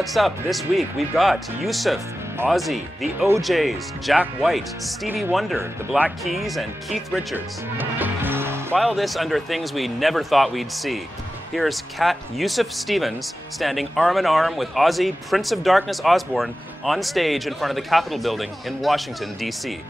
what's up this week, we've got Yusuf, Ozzy, the O'Jays, Jack White, Stevie Wonder, the Black Keys, and Keith Richards. File this under things we never thought we'd see. Here's Cat Yusuf Stevens standing arm in arm with Ozzy Prince of Darkness Osbourne on stage in front of the Capitol building in Washington, D.C.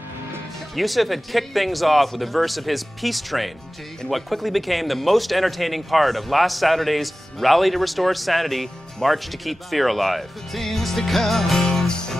Yusuf had kicked things off with a verse of his Peace Train in what quickly became the most entertaining part of last Saturday's Rally to Restore Sanity March to Keep Fear Alive. things to come.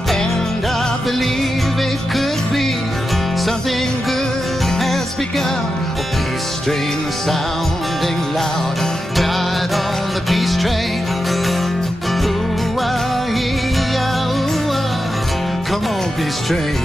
And I believe it could be something good has begun. A peace train sounding loud, ride on the peace train. Ooh, ah, ah, ooh, ah. Come on, peace train.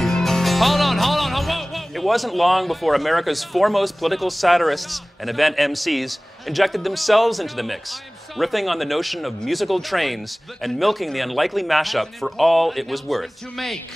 Hold on, hold on, whoa, whoa. It wasn't long before America's foremost political satirists and event MCs injected themselves into the mix, riffing on the notion of musical trains and milking the unlikely mashup for all it was worth. To make.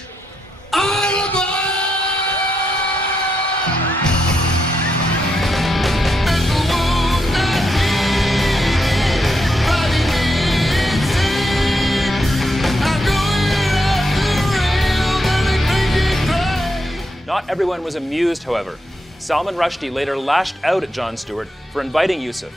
Not everyone was amused, however. Salman Rushdie later lashed out at Jon Stewart for inviting Yusuf,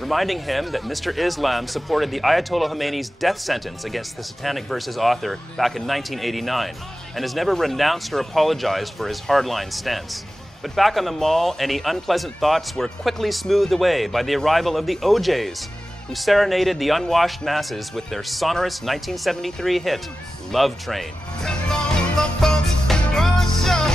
reminding him that Mr. Islam supported the Ayatollah Khomeini's death sentence against the Satanic Verses author back in 1989 and has never renounced or apologized for his hardline stance. But back on the mall, any unpleasant thoughts were quickly smoothed away by the arrival of the O'Jays, who serenaded the unwashed masses with their sonorous 1973 hit, Love Train.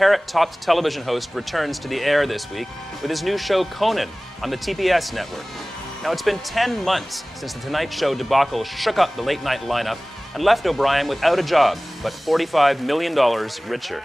Carrot topped television host returns to the air this week with his new show Conan on the TBS network. Now, it's been 10 months since the Tonight Show debacle shook up the late night lineup and left O'Brien without a job, but $45 million richer.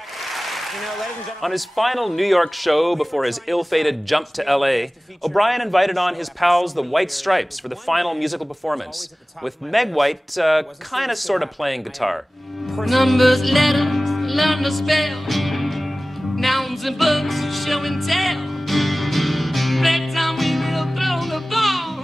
On his final New York show before his ill fated jump to LA, O'Brien invited on his pals, the White Stripes, for the final musical performance, with Meg White uh, kind of sort of playing guitar. Numbers, letters, learn to spell. Nouns and books, show and tell. Next time we will throw the ball.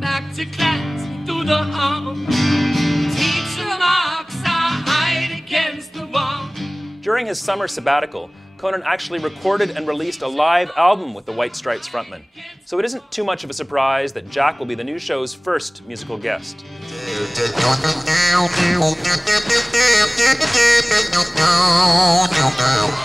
Back to class, through the hall. Teacher marks our height against the wall. During his summer sabbatical, Conan actually recorded and released a live album with the White Stripes frontman. So it isn't too much of a surprise that Jack will be the new show's first musical guest.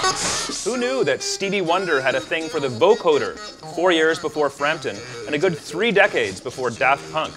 Knew that Stevie Wonder had a thing for the vocoder four years before Frampton and a good three decades before Daft Punk?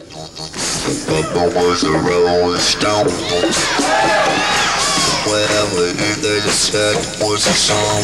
Said was a song,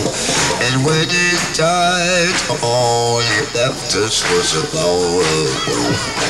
and when it died, all you left us was a.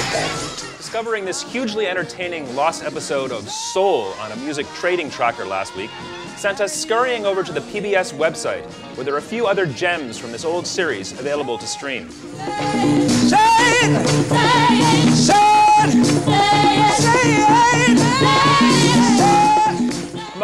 Discovering this hugely entertaining lost episode of Soul on a music trading tracker last week sent us scurrying over to the PBS website, where there are a few other gems from this old series available to stream.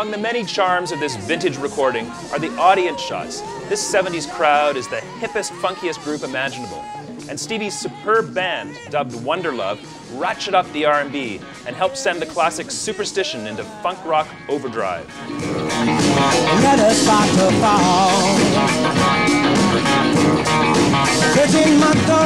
Among the many charms of this vintage recording are the audience shots. This 70s crowd is the hippest, funkiest group imaginable. And Stevie's superb band, dubbed Wonderlove, ratchet up the R&B and help send the classic Superstition into funk rock overdrive. Let us start to fall.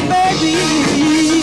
Baby,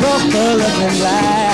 broke the looking glass.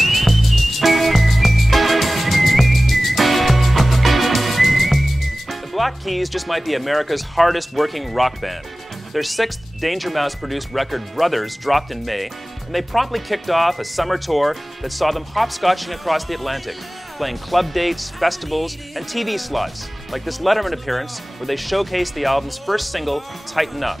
Black Keys just might be America's hardest working rock band. Their sixth Danger Mouse produced record, Brothers, dropped in May, and they promptly kicked off a summer tour that saw them hopscotching across the Atlantic, playing club dates, festivals, and TV slots, like this Letterman appearance where they showcased the album's first single, Tighten Up.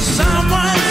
Someone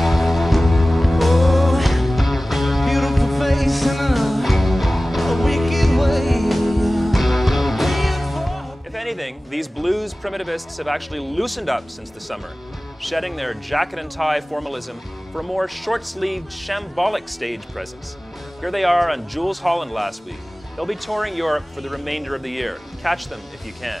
primitivists have actually loosened up since the summer, shedding their jacket and tie formalism for a more short sleeved, shambolic stage presence. Here they are on Jools Holland last week. They'll be touring Europe for the remainder of the year. Catch them if you can.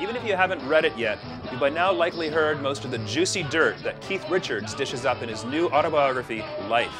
Even if you haven't read it yet, you've by now likely heard most of the juicy dirt that Keith Richards dishes up in his new autobiography, Life.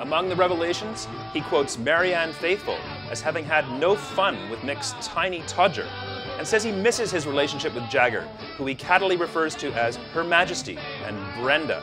Among the revelations, he quotes Marianne Faithfull as having had no fun with Mick's tiny Todger, and says he misses his relationship with Jagger, who he cattily refers to as Her Majesty and Brenda.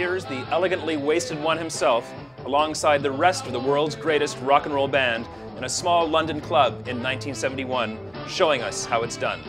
Here's the elegantly wasted one himself, alongside the rest of the world's greatest rock and roll band, in a small London club in 1971, showing us how it's done.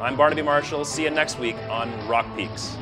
I'm Barnaby Marshall. See you next week on Rock Peaks.